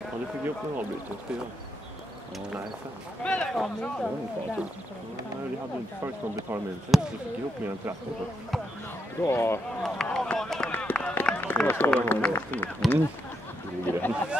Ja, du fick ihop en avbrytning. Fyra. Nej, fem. Ja, men det hade inte folk som betalade mynten. Så vi fick ihop mer än 13. Bra. Jag såg den här resten. Mm.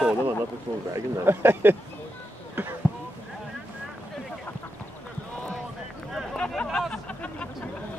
Såg den ända på vägen där.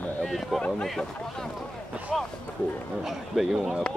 Nej, jag blir skadad mot Lappkosken. Två gånger. Bägge gångerna har jag.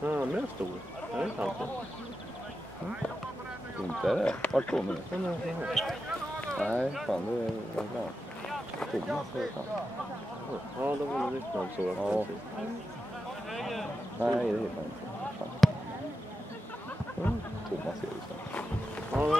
Ja, men den är stor. Är det sant? Inte är det. Vart två minuter. Den är så här. Nej, fan det är... Vad heter han? Thomas var det fan. Ja, det var nog nytt namn så. Ja. Nej, det heter han inte. Fan. Thomas är det snart. Ja, det var så. Ja.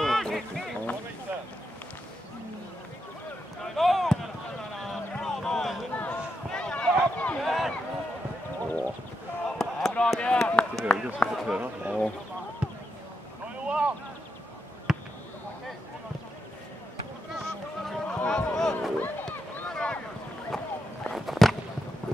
Lite högre så får jag höra. ja.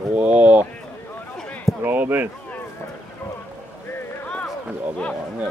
Åh! Robin! Ja, det är han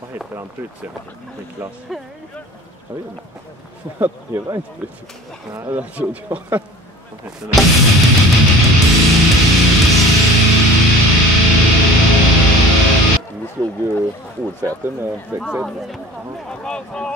Vad heter han? Prytz Niklas? Jag vet inte. Det var inte riktigt. Nej, Det trodde jag. vad heter det? Vi slog ju Ordsäter med 6-1.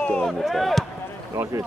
Större mittfält. Bra kul.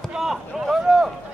Är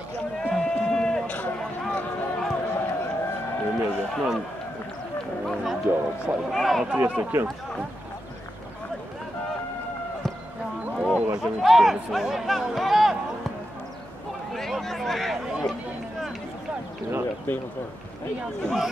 Gör offside. Ja, tre stycken. Ja. Påverkar mycket spelet. Ja.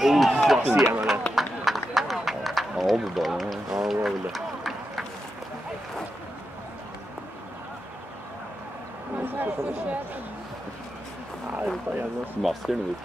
Oh, vad sen han är. Ja, men bara. Ja, det var väl det. Ja. Masker nu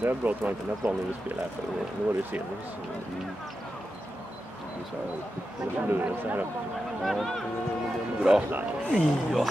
det är bra att man den här planen vi spelade här för. Nu var det ju. Vi kör. Det är lurigt så här. Ja. Bra. Ja,